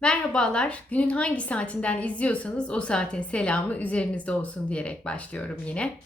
Merhabalar. Günün hangi saatinden izliyorsanız o saatin selamı üzerinizde olsun diyerek başlıyorum yine.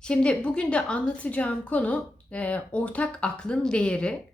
Şimdi bugün de anlatacağım konu e, ortak aklın değeri.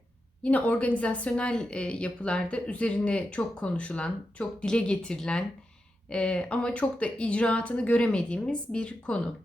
Yine organizasyonel e, yapılarda üzerine çok konuşulan, çok dile getirilen e, ama çok da icraatını göremediğimiz bir konu.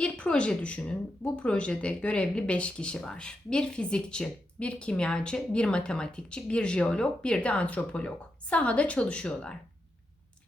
Bir proje düşünün. Bu projede görevli 5 kişi var. Bir fizikçi, bir kimyacı, bir matematikçi, bir jeolog, bir de antropolog. Sahada çalışıyorlar.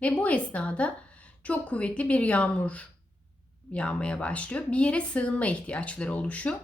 Ve bu esnada çok kuvvetli bir yağmur yağmaya başlıyor. Bir yere sığınma ihtiyaçları oluşuyor.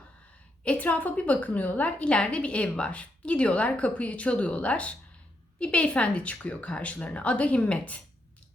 Etrafa bir bakınıyorlar. İleride bir ev var. Gidiyorlar kapıyı çalıyorlar. Bir beyefendi çıkıyor karşılarına. Adı Himmet.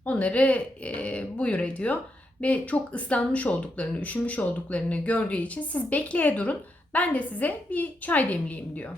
Onları e, buyur ediyor ve çok ıslanmış olduklarını, üşümüş olduklarını gördüğü için siz bekleye durun. Ben de size bir çay demleyeyim diyor.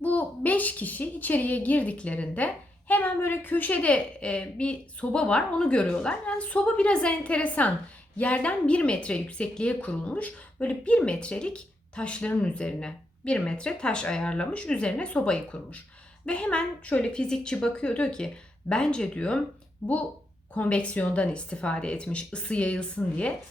Bu 5 kişi içeriye girdiklerinde hemen böyle köşede e, bir soba var onu görüyorlar. Yani soba biraz enteresan. Yerden 1 metre yüksekliğe kurulmuş. Böyle 1 metrelik taşların üzerine 1 metre taş ayarlamış. Üzerine sobayı kurmuş. Ve hemen şöyle fizikçi bakıyor diyor ki bence diyor bu konveksiyondan istifade etmiş ısı yayılsın diye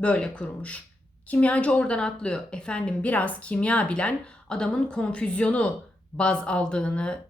böyle kurmuş. Kimyacı oradan atlıyor. Efendim biraz kimya bilen adamın konfüzyonu baz aldığını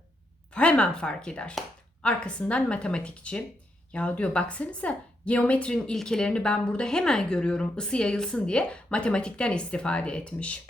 hemen fark eder. Arkasından matematikçi ya diyor baksanıza geometrinin ilkelerini ben burada hemen görüyorum ısı yayılsın diye matematikten istifade etmiş.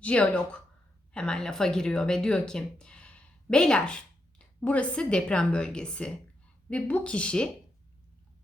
Jeolog hemen lafa giriyor ve diyor ki beyler burası deprem bölgesi ve bu kişi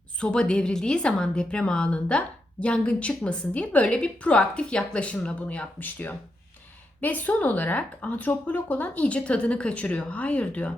soba devrildiği zaman deprem anında yangın çıkmasın diye böyle bir proaktif yaklaşımla bunu yapmış diyor. Ve son olarak antropolog olan iyice tadını kaçırıyor. Hayır diyor.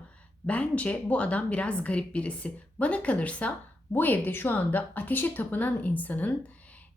Bence bu adam biraz garip birisi. Bana kalırsa bu evde şu anda ateşe tapınan insanın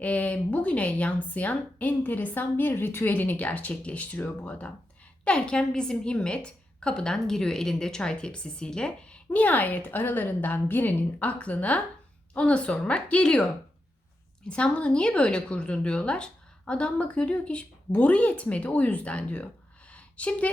e, bugüne yansıyan enteresan bir ritüelini gerçekleştiriyor bu adam. Derken bizim Himmet kapıdan giriyor elinde çay tepsisiyle. Nihayet aralarından birinin aklına ona sormak geliyor. Sen bunu niye böyle kurdun diyorlar. Adam bakıyor diyor ki boru yetmedi o yüzden diyor. Şimdi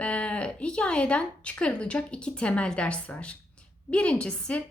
e, hikayeden çıkarılacak iki temel ders var. Birincisi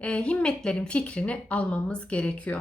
e, himmetlerin fikrini almamız gerekiyor.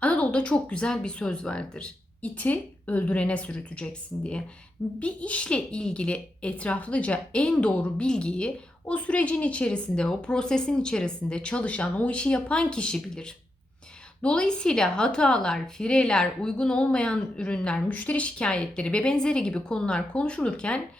Anadolu'da çok güzel bir söz vardır. İti öldürene sürüteceksin diye. Bir işle ilgili etraflıca en doğru bilgiyi o sürecin içerisinde, o prosesin içerisinde çalışan, o işi yapan kişi bilir. Dolayısıyla hatalar, fireler, uygun olmayan ürünler, müşteri şikayetleri ve benzeri gibi konular konuşulurken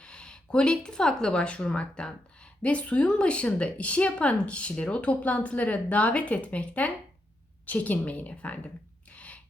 kolektif akla başvurmaktan ve suyun başında işi yapan kişileri o toplantılara davet etmekten çekinmeyin efendim.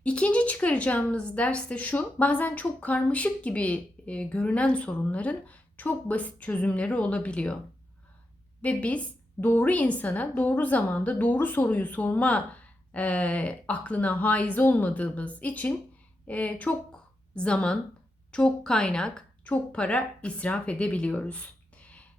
İkinci çıkaracağımız ders de şu. Bazen çok karmaşık gibi e, görünen sorunların çok basit çözümleri olabiliyor. Ve biz doğru insana doğru zamanda doğru soruyu sorma e, aklına haiz olmadığımız için e, çok zaman, çok kaynak, çok para israf edebiliyoruz.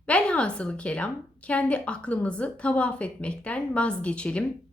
Velhasılı kelam kendi aklımızı tavaf etmekten vazgeçelim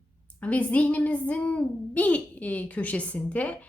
ve zihnimizin bir e, köşesinde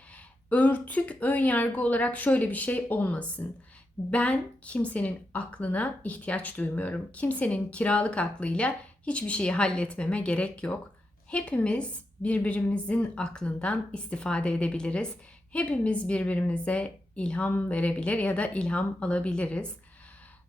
örtük ön yargı olarak şöyle bir şey olmasın. Ben kimsenin aklına ihtiyaç duymuyorum. Kimsenin kiralık aklıyla hiçbir şeyi halletmeme gerek yok. Hepimiz birbirimizin aklından istifade edebiliriz. Hepimiz birbirimize ilham verebilir ya da ilham alabiliriz.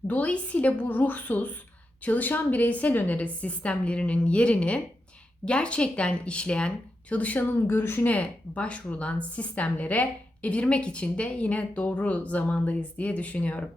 Dolayısıyla bu ruhsuz, çalışan bireysel öneri sistemlerinin yerini gerçekten işleyen, çalışanın görüşüne başvurulan sistemlere evirmek için de yine doğru zamandayız diye düşünüyorum.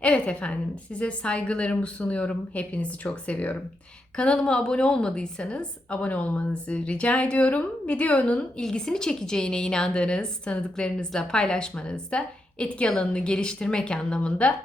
Evet efendim size saygılarımı sunuyorum. Hepinizi çok seviyorum. Kanalıma abone olmadıysanız abone olmanızı rica ediyorum. Videonun ilgisini çekeceğine inandığınız tanıdıklarınızla paylaşmanız da etki alanını geliştirmek anlamında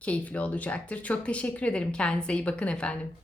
keyifli olacaktır. Çok teşekkür ederim. Kendinize iyi bakın efendim.